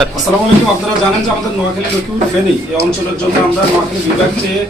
আসসালামু আলাইকুম, আপনারা জানেন যে আমাদের নোয়াখালী লক্ষ্মীপুর ফেনী, এই অঞ্চলের জন্য আমরা নোয়াখালী বিভাগ চেয়ে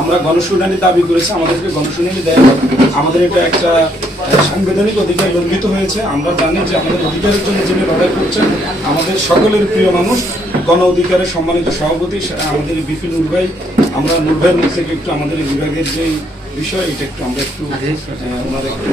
আমরা গণশুনানি দাবি করেছি, আমাদেরকে গণশুনানি দেয় আমাদের এটা একটা সাংবিধানিক অধিকার লঙ্ঘিত হয়েছে আমরা জানি যে আমাদের অধিকারের জন্য যিনি লড়াই করছেন, আমাদের সকলের প্রিয় মানুষ, গণ অধিকারের সম্মানিত সভাপতি আমাদের বিপিন নূর ভাই আমরা নূর ভাইয়ের মুখ থেকে একটু আমাদের বিভাগের যে বিষয়, এটা একটু আমরা একটু ওনার একটু।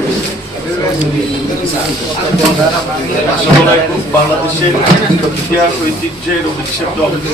বাংলাদেশের ইতিহাস, ঐতিহ্যের অভিক্ষিপ্ত অংশ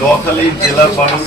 নোয়াখালী জেলার মানুষ।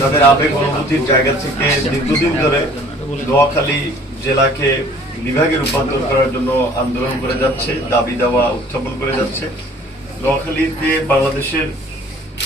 তাদের আবেগ অনুভূতির জায়গা থেকে দীর্ঘদিন ধরে নোয়াখালী জেলাকে বিভাগে রূপান্তর করার জন্য আন্দোলন করে যাচ্ছে, দাবি দেওয়া উত্থাপন করে যাচ্ছে। নোয়াখালীতে বাংলাদেশের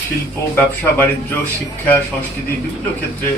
শিল্প, ব্যবসা, বাণিজ্য, শিক্ষা, সংস্কৃতি বিভিন্ন ক্ষেত্রে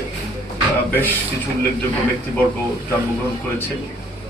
বেশ কিছু উল্লেখযোগ্য ব্যক্তিবর্গ জন্মগ্রহণ করেছে।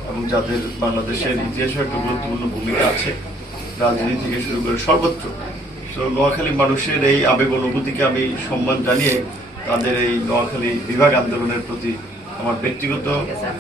এবং যাদের বাংলাদেশের ইতিহাসে একটা গুরুত্বপূর্ণ ভূমিকা আছে রাজনীতি থেকে শুরু করে সর্বত্র। তো নোয়াখালী মানুষের এই আবেগ অনুভূতিকে আমি সম্মান জানিয়ে তাদের এই নোয়াখালী বিভাগ আন্দোলনের প্রতি আমার ব্যক্তিগত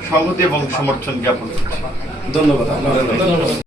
সংহতি এবং সমর্থন জ্ঞাপন করছি। ধন্যবাদ আপনার